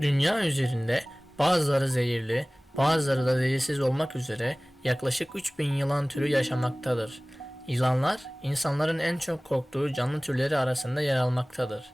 Dünya üzerinde bazıları zehirli, bazıları da zehirsiz olmak üzere yaklaşık 3000 yılan türü yaşamaktadır. Yılanlar, insanların en çok korktuğu canlı türleri arasında yer almaktadır.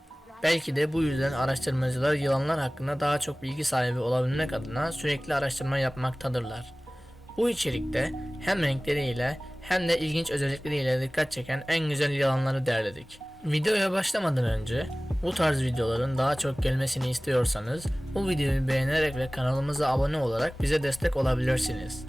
Belki de bu yüzden araştırmacılar yılanlar hakkında daha çok bilgi sahibi olabilmek adına sürekli araştırma yapmaktadırlar. Bu içerikte hem renkleriyle hem de ilginç özellikleriyle dikkat çeken en güzel yılanları derledik. Videoya başlamadan önce bu tarz videoların daha çok gelmesini istiyorsanız bu videoyu beğenerek ve kanalımıza abone olarak bize destek olabilirsiniz.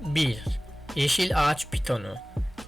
1. Yeşil ağaç pitonu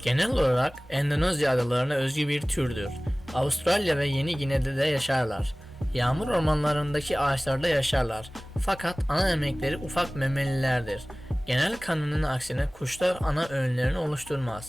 Genel olarak Endonezya adalarına özgü bir türdür. Avustralya ve Yeni Gine'de de yaşarlar. Yağmur ormanlarındaki ağaçlarda yaşarlar. Fakat ana emekleri ufak memelilerdir. Genel kanının aksine kuşlar ana öğünlerini oluşturmaz.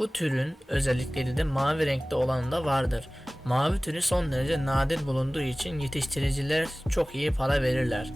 Bu türün özellikleri de mavi renkte olanı da vardır. Mavi türü son derece nadir bulunduğu için yetiştiriciler çok iyi para verirler.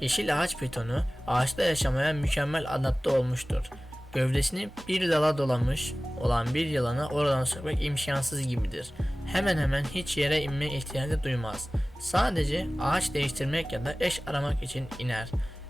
Yeşil ağaç pitonu ağaçta yaşamaya mükemmel adapte olmuştur. Gövdesini bir dala dolamış olan bir yılanı oradan sokmak imkansız gibidir. Hemen hemen hiç yere inme ihtiyacı duymaz. Sadece ağaç değiştirmek ya da eş aramak için iner.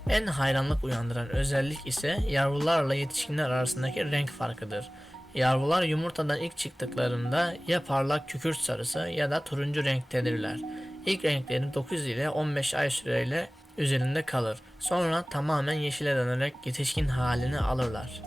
En hayranlık uyandıran özellik ise yavrularla yetişkinler arasındaki renk farkıdır. Yavrular yumurtadan ilk çıktıklarında ya parlak kükürt sarısı ya da turuncu renktedirler. İlk renkleri 9 ile 15 ay süreyle üzerinde kalır. Sonra tamamen yeşile dönerek yetişkin halini alırlar.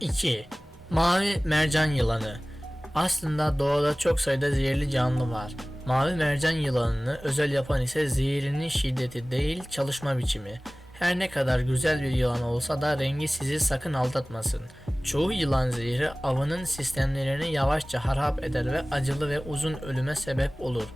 2. Mavi mercan yılanı Aslında doğada çok sayıda zehirli canlı var. Mavi mercan yılanını özel yapan ise zehirinin şiddeti değil çalışma biçimi. Her ne kadar güzel bir yılan olsa da rengi sizi sakın aldatmasın. Çoğu yılan zehri avının sistemlerini yavaşça harap eder ve acılı ve uzun ölüme sebep olur.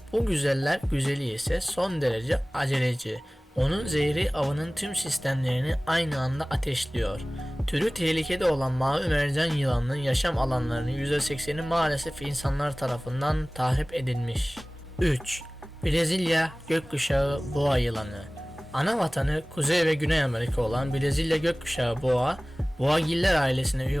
Bu güzeller güzeli ise son derece aceleci. Onun zehri avının tüm sistemlerini aynı anda ateşliyor. Türü tehlikede olan mavi mercan yılanının yaşam alanlarının %80'i maalesef insanlar tarafından tahrip edilmiş. 3. Brezilya gökkuşağı boğa yılanı Ana vatanı Kuzey ve Güney Amerika olan Brezilya gökkuşağı boğa, boğagiller ailesine üye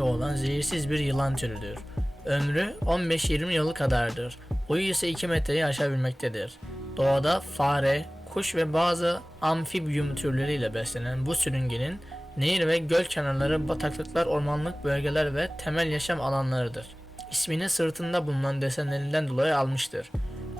olan zehirsiz bir yılan türüdür. Ömrü 15-20 yılı kadardır. Boyu ise 2 metreyi aşabilmektedir. Doğada fare, kuş ve bazı amfibyum türleriyle beslenen bu sürüngenin nehir ve göl kenarları, bataklıklar, ormanlık bölgeler ve temel yaşam alanlarıdır. İsmini sırtında bulunan desenlerinden dolayı almıştır.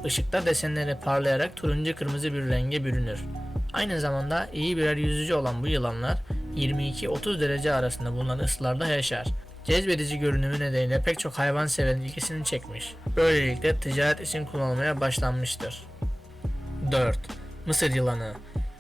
Işıkta desenleri parlayarak turuncu kırmızı bir renge bürünür. Aynı zamanda iyi birer yüzücü olan bu yılanlar 22-30 derece arasında bulunan ısılarda yaşar. Cezbedici görünümü nedeniyle pek çok hayvan severin ilgisini çekmiş. Böylelikle ticaret için kullanılmaya başlanmıştır. 4. Mısır yılanı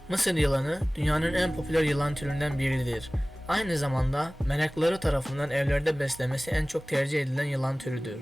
Mısır yılanı dünyanın en popüler yılan türünden biridir. Aynı zamanda meraklıları tarafından evlerde beslemesi en çok tercih edilen yılan türüdür.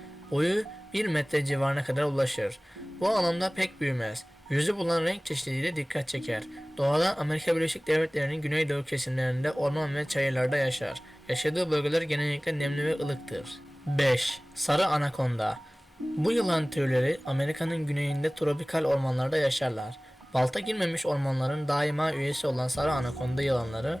Boyu 1 metre civarına kadar ulaşır. Bu alanda pek büyümez. Yüzü bulunan renk çeşitliliğiyle dikkat çeker. Doğada Amerika Birleşik Devletleri'nin güneydoğu kesimlerinde orman ve çayırlarda yaşar. Yaşadığı bölgeler genellikle nemli ve ılıktır. 5. Sarı anakonda Bu yılan türleri Amerika'nın güneyinde tropikal ormanlarda yaşarlar. Balta girmemiş ormanların daima üyesi olan sarı anakonda yılanları,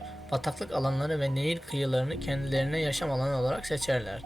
bataklık alanları ve nehir kıyılarını kendilerine yaşam alanı olarak seçerler.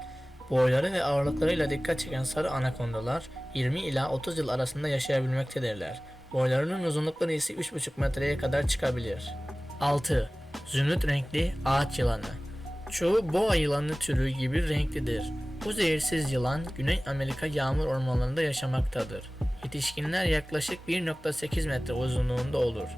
Boyları ve ağırlıklarıyla dikkat çeken sarı anakondalar 20 ila 30 yıl arasında yaşayabilmektedirler. Boylarının uzunlukları ise 3,5 metreye kadar çıkabilir. 6. Zümrüt renkli ağaç yılanı Çoğu boğa yılanı türü gibi renklidir. Bu zehirsiz yılan Güney Amerika yağmur ormanlarında yaşamaktadır. Yetişkinler yaklaşık 1.8 metre uzunluğunda olur.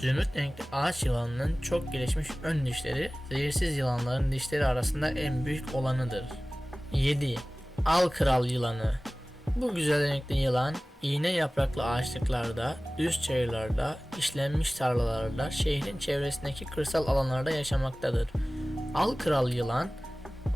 Zümrüt renkli ağaç yılanının çok gelişmiş ön dişleri zehirsiz yılanların dişleri arasında en büyük olanıdır. 7. Al kral yılanı Bu güzel renkli yılan iğne yapraklı ağaçlıklarda, düz çayırlarda, işlenmiş tarlalarda, şehrin çevresindeki kırsal alanlarda yaşamaktadır. Al kral yılan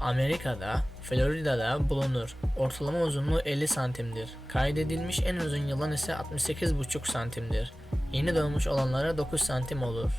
Amerika'da, Florida'da bulunur. Ortalama uzunluğu 50 santimdir. Kaydedilmiş en uzun yılan ise 68,5 santimdir. Yeni doğmuş olanlara 9 santim olur.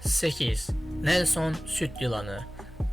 8. Nelson süt yılanı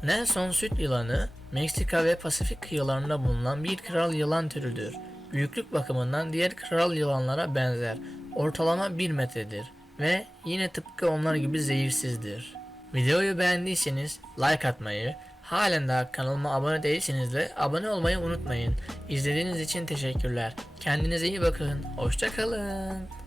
Nelson süt yılanı, Meksika ve Pasifik kıyılarında bulunan bir kral yılan türüdür. Büyüklük bakımından diğer kral yılanlara benzer. Ortalama 1 metredir ve yine tıpkı onlar gibi zehirsizdir. Videoyu beğendiyseniz like atmayı, halen daha kanalıma abone değilseniz de abone olmayı unutmayın. İzlediğiniz için teşekkürler. Kendinize iyi bakın. Hoşçakalın.